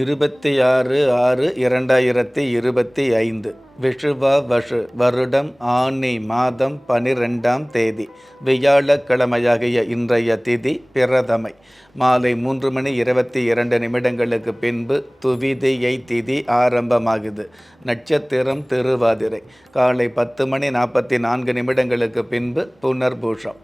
இருபத்தி ஆறு ஆறு இரண்டாயிரத்தி இருபத்தி ஐந்து. விஷுவா வஷு வருடம் ஆனி மாதம் பனிரெண்டாம் தேதி. வியாழக்கிழமையாகிய இன்றைய திதி பிரதமை. மாலை மூன்று மணி இருபத்தி இரண்டு நிமிடங்களுக்கு பின்பு துவிதியை திதி ஆரம்பமாகுது. நட்சத்திரம் திருவாதிரை. காலை பத்து மணி நாற்பத்தி நான்கு நிமிடங்களுக்கு பின்பு புனர்பூஷம்.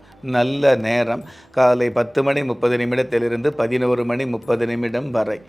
நல்ல நேரம். காலை பத்து மணி முப்பது நிமிடத்திலிருந்து பதினோரு மணி முப்பது நிமிடம் வரை.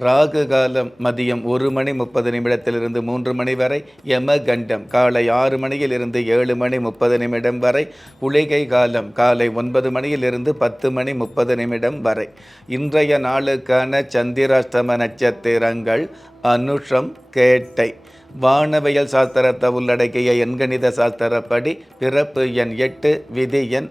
ராகு காலம் மதியம் ஒரு மணி முப்பது நிமிடத்திலிருந்து மூன்று மணி வரை. யமகண்டம் காலை ஆறு மணியிலிருந்து ஏழு மணி முப்பது நிமிடம் வரை. குளிகை காலம் காலை ஒன்பது மணியிலிருந்து பத்து மணி முப்பது நிமிடம் வரை. இன்றைய நாளுக்கான சந்திராஷ்டம நட்சத்திரங்கள் அனுஷம் கேட்டை. வானவியல் சாஸ்திரத்தை உள்ளடக்கிய எண்கணித சாஸ்திரப்படி பிறப்பு எண் எட்டு விதி எண்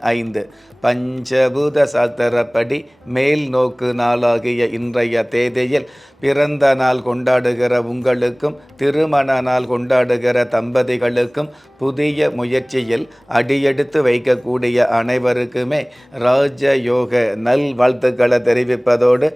ஐந்து. பஞ்சபூத சாஸ்திரப்படி மேல் நோக்கு நாளாகிய இன்றைய தேதியில் பிறந்த நாள் கொண்டாடுகிற உங்களுக்கும் திருமண நாள் கொண்டாடுகிற தம்பதிகளுக்கும் புதிய முயற்சியில் அடியெடுத்து வைக்கக்கூடிய அனைவருக்குமே ராஜயோக நல் வாழ்த்துக்களை தெரிவிப்பதோடு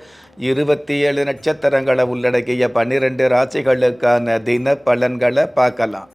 இருபத்தி ஏழு நட்சத்திரங்களை உள்ளடக்கிய பன்னிரெண்டு ராசிகளுக்கான தின பலன்களை பார்க்கலாம்.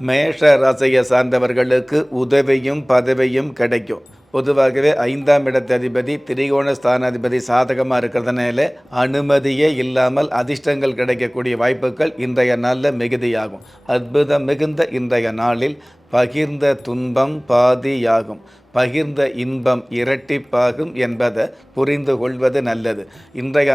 மேஷ ராசியை சார்ந்தவர்களுக்கு உதவியும் பதவியும் கிடைக்கும். பொதுவாகவே ஐந்தாம் இடத்து அதிபதி திரிகோண ஸ்தானாதிபதி சாதகமாக இருக்கிறதுனால அனுமதியே இல்லாமல் அதிர்ஷ்டங்கள் கிடைக்கக்கூடிய வாய்ப்புகள் இன்றைய நாளில் மிகுதியாகும். அற்புதம் மிகுந்த இன்றைய நாளில் பகிர்ந்த துன்பம் பாதியாகும். பகிர்ந்த இன்பம் இரட்டிப்பாகும் என்பதை புரிந்து கொள்வது நல்லது. இன்றைய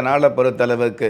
நாளை பொறுத்தளவுக்கு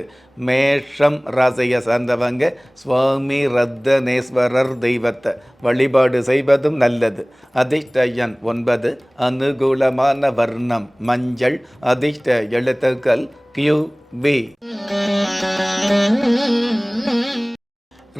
மேஷம் ராசியை சார்ந்தவங்க சுவாமி ரத்தனேஸ்வரர் தெய்வத்தை வழிபாடு செய்வதும் நல்லது. அதிர்ஷ்ட எண் ஒன்பது அனுகூலமான வர்ணம் மஞ்சள் அதிர்ஷ்ட எழுத்துக்கள் கியூ பி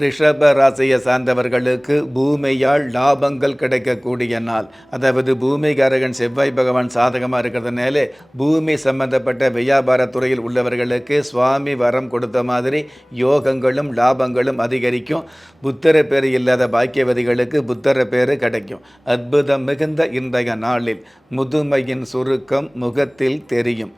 ரிஷப ராசியை சார்ந்தவர்களுக்கு பூமியால் லாபங்கள் கிடைக்கக்கூடிய நாள். அதாவது பூமிகாரகன் செவ்வாய் பகவான் சாதகமாக இருக்கிறதுனால பூமி சம்பந்தப்பட்ட வியாபாரத்துறையில் உள்ளவர்களுக்கு சுவாமி வரம் கொடுத்த மாதிரி யோகங்களும் லாபங்களும் அதிகரிக்கும். புத்தர பேர் இல்லாத பாக்கியவதிகளுக்கு புத்தர பேர் கிடைக்கும். அற்புதம் மிகுந்த இன்றைய நாளில் முதுமையின் சுருக்கம் முகத்தில் தெரியும்.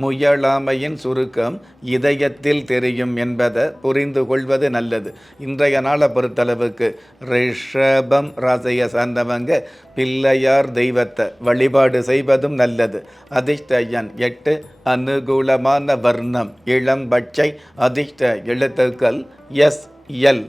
முயலாமையின் சுருக்கம் இதயத்தில் தெரியும் என்பதை புரிந்து கொள்வது நல்லது. இன்றைய நாளை பொறுத்தளவுக்கு ரிஷபம் ராசையை சார்ந்தவங்க பிள்ளையார் தெய்வத்தை வழிபாடு செய்வதும் நல்லது. அதிர்ஷ்ட எண் எட்டு அனுகூலமான வர்ணம் இளம் பச்சை அதிர்ஷ்ட எழுத்துக்கள் எஸ் எல்.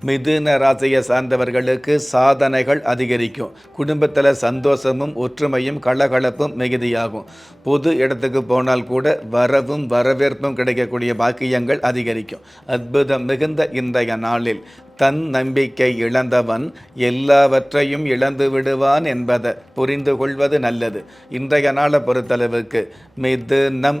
மிதுன ராசியை சார்ந்தவர்களுக்கு சாதனைகள் அதிகரிக்கும். குடும்பத்தில் சந்தோஷமும் ஒற்றுமையும் கலகலப்பும் மிகுதியாகும். பொது இடத்துக்கு போனால் கூட வரவும் வரவேற்பும் கிடைக்கக்கூடிய பாக்கியங்கள் அதிகரிக்கும். அற்புதம் மிகுந்த இன்றைய நாளில். தன் நம்பிக்கை இழந்தவன் எல்லாவற்றையும் இழந்து விடுவான் என்பதை புரிந்து கொள்வது நல்லது. இன்றைய நாளை பொறுத்தளவுக்கு மிதுனம்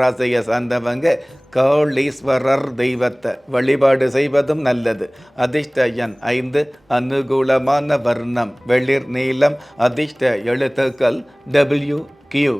ராசியை சார்ந்தவங்க கௌளீஸ்வரர் தெய்வத்தை வழிபாடு செய்வதும் நல்லது. அதிர்ஷ்ட எண் ஐந்து அனுகூலமான வர்ணம் வெளிர் நீளம் அதிர்ஷ்ட எழுத்துக்கள் டபிள்யூ கியூ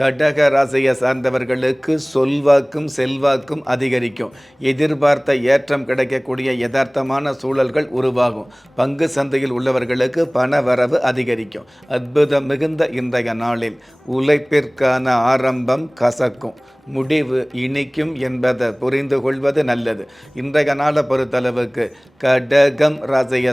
கடக ராசியை சார்ந்தவர்களுக்கு சொல்வாக்கும் செல்வாக்கும் அதிகரிக்கும். எதிர்பார்த்த ஏற்றம் கிடைக்கக்கூடிய யதார்த்தமான சூழல்கள் உருவாகும். பங்கு சந்தையில் உள்ளவர்களுக்கு பண வரவு அதிகரிக்கும். அற்புதம் மிகுந்த இன்றைய நாளில் உழைப்பிற்கான ஆரம்பம் கசக்கும். முடிவு இனிக்கும் என்பதை புரிந்து கொள்வது நல்லது. இன்றைய நாளை பொறுத்தளவுக்கு கடகம் ராசியை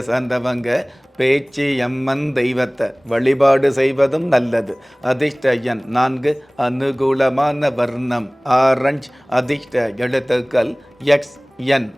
சார்ந்தவங்க பேச்சு எம்மன் தெய்வத்தை வழிபாடு செய்வதும் நல்லது. அதிர்ஷ்ட எண் நான்கு அனுகூலமான வர்ணம். ஆரஞ்ச் அதிர்ஷ்ட எழுத்துக்கள் எக்ஸ் என்.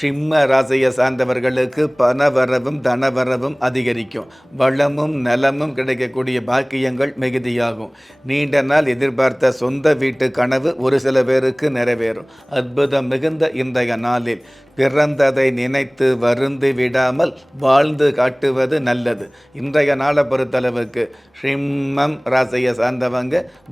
சிம்ம ராசியை சார்ந்தவர்களுக்கு பணவரவும் தனவரவும் அதிகரிக்கும். வளமும் நலமும் கிடைக்கக்கூடிய பாக்கியங்கள் மிகுதியாகும். நீண்ட நாள் எதிர்பார்த்த சொந்த வீட்டு கனவு ஒரு சில பேருக்கு நிறைவேறும். அற்புதம் மிகுந்த இன்றைய நாளில் பிறந்ததை நினைத்து வருந்து விடாமல் வாழ்ந்து காட்டுவது நல்லது. இன்றைய நாளை பொறுத்தளவுக்கு சிம்மம் ராசியை சார்ந்தவங்க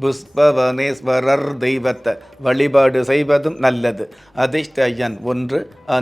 புஷ்பவனேஸ்வரர் தெய்வத்தை வழிபாடு செய்வதும் நல்லது. அதிர்ஷ்ட எண் ஒன்று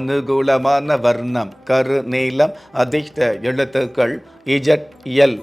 அனுகூலமான வர்ணம் கரு நீளம் அதிர்ஷ்ட எழுத்துக்கள் இஜட் எல்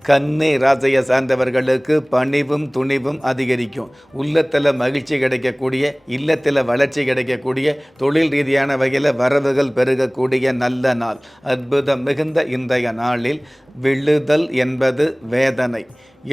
கன்னி ராசையை சார்ந்தவர்களுக்கு பணிவும் துணிவும் அதிகரிக்கும். உள்ளத்தில் மகிழ்ச்சி கிடைக்கக்கூடிய இல்லத்தில் வளர்ச்சி கிடைக்கக்கூடிய தொழில் ரீதியான வகையில் வரவுகள் பெருகக்கூடிய நல்ல நாள். அற்புதம் மிகுந்த இன்றைய நாளில் விழுதல் என்பது வேதனை.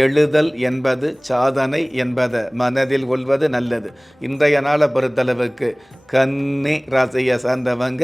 எழுதல் என்பது சாதனை என்பதை மனதில் கொள்வது நல்லது. இன்றைய நாளை பொறுத்தளவுக்கு கன்னி ராசியை சார்ந்தவங்க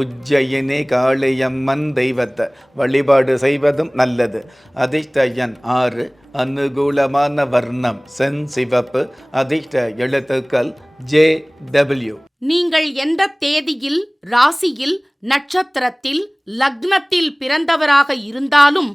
உஜ்ஜயினி காளியம்மன் தெய்வத்தை வழிபாடு செய்வதும் நல்லது. அதிர்ஷ்ட எண் ஆறு அனுகூலமான வர்ணம் சென் சிவப்பு. அதிர்ஷ்ட எழுத்துக்கள் ஜே டபிள்யூ. நீங்கள் எந்த தேதியில் ராசியில் நட்சத்திரத்தில் லக்னத்தில் பிறந்தவராக இருந்தாலும்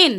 ஏன்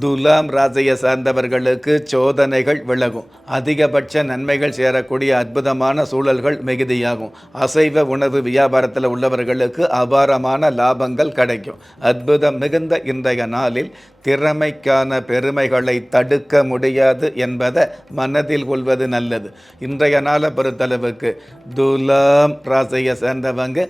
துலாம் ராசியை சார்ந்தவர்களுக்கு சோதனைகள் விலகும். அதிகபட்ச நன்மைகள் சேரக்கூடிய அற்புதமான சூழல்கள் மிகுதியாகும். அசைவ உணவு வியாபாரத்தில் உள்ளவர்களுக்கு அபாரமான லாபங்கள் கிடைக்கும். அற்புதம் மிகுந்த இன்றைய நாளில் திறமைக்கான பெருமைகளை தடுக்க முடியாது என்பதை மனதில் கொள்வது நல்லது. இன்றைய நாளை பொறுத்தளவுக்கு துலாம் ராசியை சேர்ந்தவங்க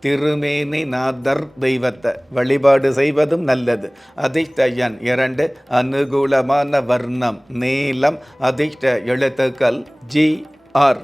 திருமேனி நாதர் தெய்வத்தை வழிபாடு செய்வதும் நல்லது. அதிர்ஷ்ட எண் இரண்டு அனுகூலமான வர்ணம் நீளம் அதிர்ஷ்ட எழுத்துக்கள் ஜி ஆர்.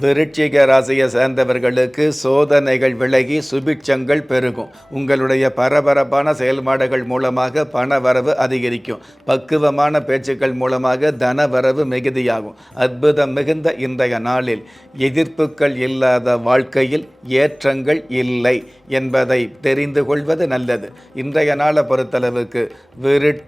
விருட்சிக ராசியை சேர்ந்தவர்களுக்கு சோதனைகள் விலகி சுபிட்சங்கள் பெருகும். உங்களுடைய பரபரப்பான செயல்பாடுகள் மூலமாக பண வரவு அதிகரிக்கும். பக்குவமான பேச்சுக்கள் மூலமாக தன வரவு மிகுதியாகும். அற்புதம் மிகுந்த இன்றைய நாளில் எதிர்ப்புகள் இல்லாத வாழ்க்கையில் ஏற்றங்கள் இல்லை என்பதை தெரிந்து கொள்வது நல்லது. இன்றைய நாளை பொறுத்தளவுக்கு விருட்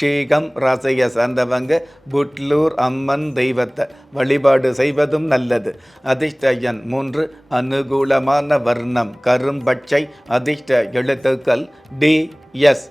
ஷீகம் ராசியை சார்ந்தவங்க புட்லூர் அம்மன் தெய்வத்தை வழிபாடு செய்வதும் நல்லது. அதிர்ஷ்டயன் மூன்று அனுகூலமான வர்ணம். கரும்பச்சை அதிர்ஷ்ட எழுத்துக்கள் டி எஸ்.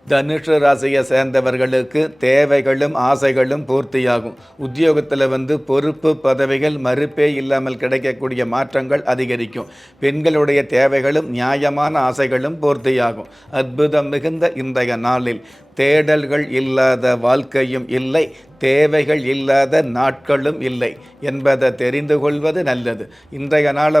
தனுஷு ராசியை சேர்ந்தவர்களுக்கு தேவைகளும் ஆசைகளும் பூர்த்தியாகும். உத்தியோகத்தில் வந்து பொறுப்பு பதவிகள் மறுப்பே இல்லாமல் கிடைக்கக்கூடிய மாற்றங்கள் அதிகரிக்கும். பெண்களுடைய தேவைகளும் நியாயமான ஆசைகளும் பூர்த்தியாகும். அற்புதம் மிகுந்த இன்றைய நாளில். தேடல்கள் இல்லாத வாழ்க்கையும் இல்லை தேவைகள் இல்லாத நாட்களும் இல்லை என்பதை தெரிந்து கொள்வது நல்லது. இன்றைய நாளை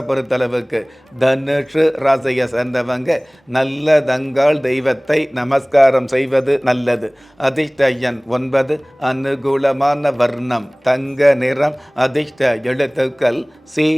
பொறுத்தளவுக்கு தனுஷு ராசியை சேர்ந்தவங்க நல்ல தங்கால் தெய்வத்தை நமஸ்காரம் செய்வது நல்லது. அதிர்ஷ்ட எண் ஒன்பது அனுகூலமான வர்ணம் தங்க நிறம் அதிர்ஷ்ட எழுத்துக்கள் சி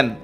என்.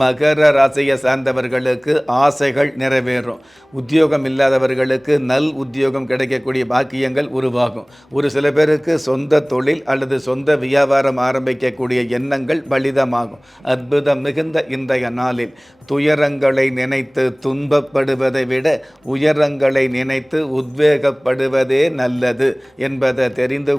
மகர ராசியை சார்ந்தவர்களுக்கு ஆசைகள் நிறைவேறும். உத்தியோகம் இல்லாதவர்களுக்கு நல் உத்தியோகம் கிடைக்கக்கூடிய பாக்கியங்கள் உருவாகும். ஒரு சில பேருக்கு சொந்த தொழில் அல்லது சொந்த வியாபாரம் ஆரம்பிக்கக்கூடிய எண்ணங்கள் பலிதமாகும். அற்புதம் மிகுந்த இன்றைய நாளில். துயரங்களை நினைத்து துன்பப்படுவதை விட உயரங்களை நினைத்து உத்வேகப்படுவதே நல்லது என்பதை தெரிந்து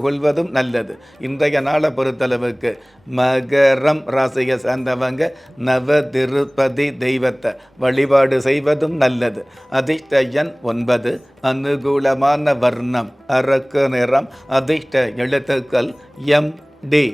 கொள்வதும் நல்லது. இன்றைய நாளை பொறுத்தளவுக்கு மகரம் ராசியை சார்ந்தவங்க நவ திருப்பதி தெய்வத்தை வழிபாடு செய்வதும் நல்லது. அதிர்ஷ்ட எண் ஒன்பது அனுகூலமான வர்ணம் அரக்கு நிறம் அதிர்ஷ்ட எழுத்துக்கள் எம் டி.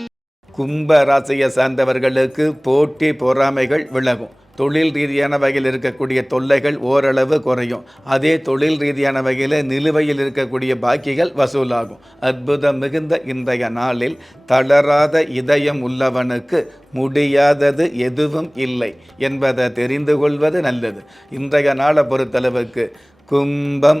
கும்ப ராசியை சார்ந்தவர்களுக்கு போட்டி பொறாமைகள் விலகும். தொழில் ரீதியான வகையில் இருக்கக்கூடிய தொல்லைகள் ஓரளவு குறையும். அதே தொழில் ரீதியான வகையில் நிலுவையில் இருக்கக்கூடிய பாக்கிகள் வசூலாகும். அற்புதம் மிகுந்த இன்றைய நாளில் தளராத இதயம் உள்ளவனுக்கு முடியாதது எதுவும் இல்லை என்பதை தெரிந்து கொள்வது நல்லது. இன்றைய நாளை பொறுத்தளவுக்கு கும்பம்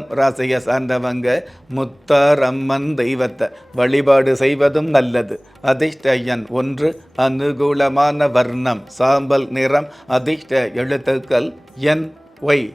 ராசியை சார்ந்தவங்க முத்தார் அம்மன் தெய்வத்தை வழிபாடு செய்வதும் நல்லது. அதிர்ஷ்ட எண் ஒன்று அனுகூலமான வர்ணம் சாம்பல் நிறம் அதிர்ஷ்ட எழுத்துக்கள் என் ஒய்.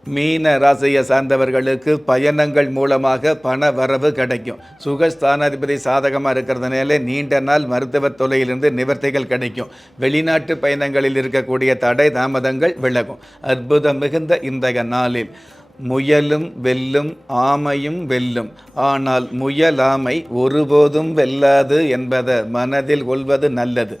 மீன ராசியை சார்ந்தவர்களுக்கு பயணங்கள் மூலமாக பண வரவு கிடைக்கும். சுகஸ்தானாதிபதி சாதகமாக இருக்கிறதுனால நீண்ட நாள் மருத்துவ தொலையிலிருந்து நிவர்த்திகள் கிடைக்கும். வெளிநாட்டு பயணங்களில் இருக்கக்கூடிய தடை தாமதங்கள் விலகும். அற்புதம் மிகுந்த இன்றைய நாளில். முயலும் வெல்லும் ஆமையும் வெல்லும். ஆனால் முயலாமை ஒருபோதும் வெல்லாது என்பதை மனதில் கொள்வது நல்லது.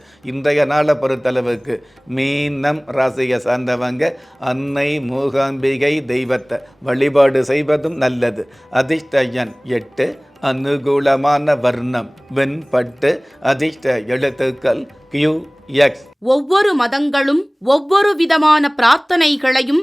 இன்றைய நாளை பொறுத்தளவுக்கு மீனம் ராசியை சார்ந்தவங்க அன்னை மூகாம்பிகை தெய்வத்தை வழிபாடு செய்வதும் நல்லது. அதிர்ஷ்டயன் எட்டு அனுகூலமான வர்ணம் வெண்பட்டு அதிர்ஷ்ட எழுத்துக்கள் கியூ எக்ஸ் ஒவ்வொரு மதங்களும் ஒவ்வொரு விதமான பிரார்த்தனைகளையும்